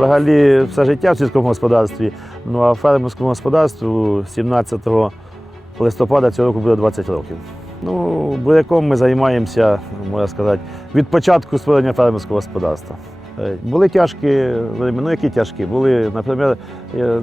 Взагалі все життя в сільському господарстві. Ну а фермерському господарству 17 листопада цього року буде 20 років. Ну, буряком ми займаємося, можна сказати, від початку створення фермерського господарства. Е, Були тяжкі времена, ну які тяжкі? Були, наприклад,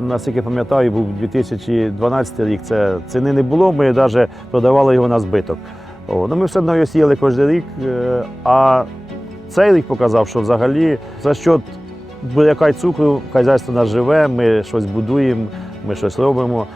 наскільки пам'ятаю, був 2012 рік. Це ціни не було, ми навіть продавали його на збиток. О, ну, ми все одно його сіяли кожен рік. е, А цей рік показав, що взагалі за що буряка й цукру хазяйство нас живе, ми щось будуємо, ми щось робимо.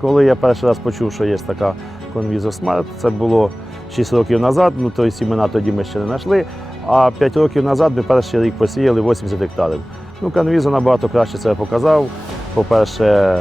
Коли я перший раз почув, що є така Conviso Smart, це було 6 років назад, ну то сімена тоді ми ще не знайшли. А 5 років назад ми перший рік посіяли 80 гектарів. Ну, Conviso набагато краще це показав. По-перше,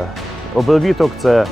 обробіток це е,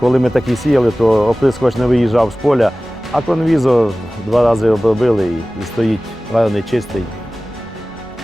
коли ми такі сіяли, то оприскувач не виїжджав з поля, а Conviso два рази обробили і стоїть гарний, чистий.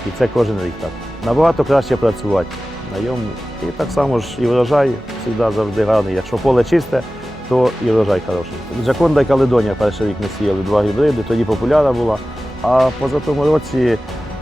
І це кожен рік так. Набагато краще працювати на ньому. І так само ж і врожай завжди завжди гарний. Якщо поле чисте, то і врожай хороший. Джаконда і Каледонія перший рік ми сіяли два гібриди, тоді популярна була. А поза тому році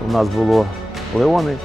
у нас було Леони е,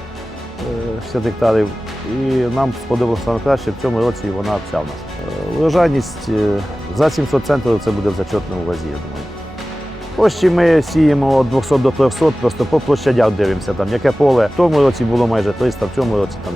60 гектарів. І нам сподобалося саме краще в цьому році вона вся в нас. Е, Врожайність е, за 700 центрів це буде в зачетному вазі, я думаю. Площі ми сіємо від 200 до 300, просто по площадях дивимося, там, яке поле. В тому році було майже 300, в цьому році там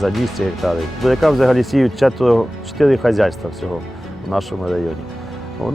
за 200 гектарів. Буряка взагалі сіють 4 хазяйства всього в нашому районі.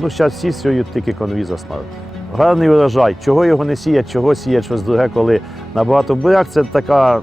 Ну, зараз всі сіють тільки конвіза смарт. Гарний урожай. Чого його не сіять, чого сіять щось друге, коли набагато буряк це така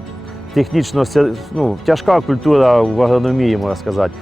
технічно ну, тяжка культура в агрономії, можна сказати.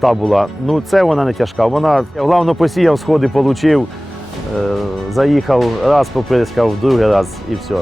Та була. Ну, це вона не тяжка. Вона головно посіяв, сходи отримав, Заїхав раз, попирскав, другий раз і все.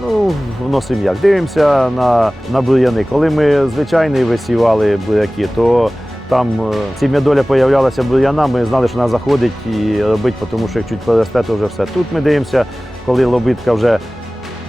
Ну, вносимо як. Дивимося на, на бур'яни. Коли ми звичайний висівали буряки, то там е, ці медоля появлялася бур'яна, ми знали, що вона заходить і робить, тому що як чуть поросте, то вже все. Тут ми дивимося, коли лобитка вже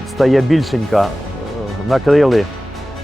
стає більшенька, е, накрили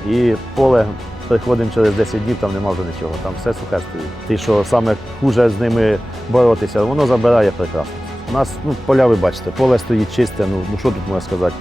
і поле приходимо через 10 днів, там нема вже нічого, там все сухе стоїть. Ті, що саме хуже з ними боротися, воно забирає прекрасно. У нас ну, поля, ви бачите, поле стоїть чисте, ну, ну що тут можна сказати?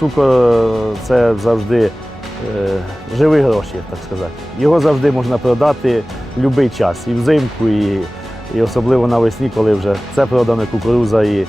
Цукор е, це завжди е, живі гроші, так сказати. Його завжди можна продати в будь-який час, і взимку, і, і особливо навесні, коли вже це продано кукуруза і, е,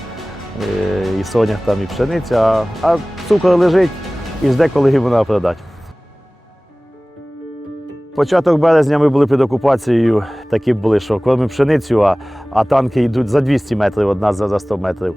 і сонях там, і пшениця. А, а цукор лежить і жде, коли його вона продати. Початок березня ми були під окупацією. Такі були, що кормимо пшеницю, а, а танки йдуть за 200 метрів, одна за, за 100 метрів.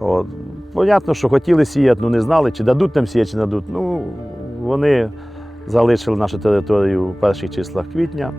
От. Понятно, що хотіли сіяти, ну не знали, чи дадуть нам сіяти, чи дадуть. Ну, вони залишили нашу територію у перших числах квітня.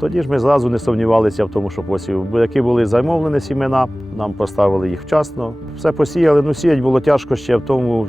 Тоді ж ми зразу не сумнівалися в тому, що посів. Буряки були замовлені сімена, нам поставили їх вчасно. Все посіяли. Ну, сіяти було тяжко ще в тому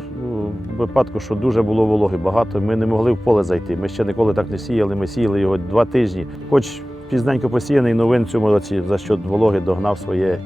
випадку, що дуже було вологи багато. Ми не могли в поле зайти. Ми ще ніколи так не сіяли. Ми сіяли його два тижні. Хоч пізненько посіяний, новин в цьому році за що вологи догнав своє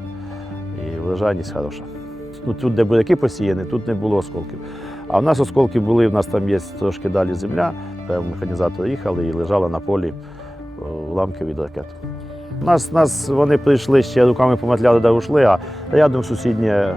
і врожайність хороша. Ну, тут, де буряки посіяні, тут не було осколків. А в нас осколки були, в нас там є трошки далі земля. Прямо Механізатори їхали і лежали на полі е, уламки від ракет. Нас, нас вони прийшли ще руками поматляли да ушли, а рядом сусіднє е,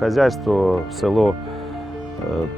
хазяйство, село,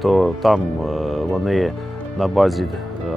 то там е, вони на базі е,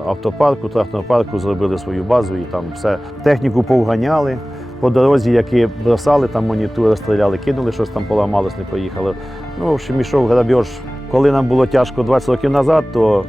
автопарку, тракторного парку зробили свою базу і там все. Техніку повганяли. По дорозі, які бросали, там монітори стріляли, кинули, щось там поламалось, не поїхало. Ну, в общем, ішов грабіж. Коли нам було тяжко 20 років назад, то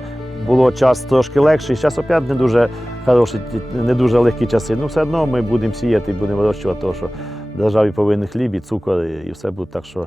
було час трошки легший. Зараз опять не дуже хороші, не дуже легкі часи. Ну, все одно ми будемо сіяти і будемо вирощувати, тому що державі повинен хліб і цукор, і все буде. Так що е,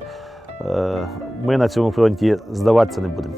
ми на цьому фронті здаватися не будемо.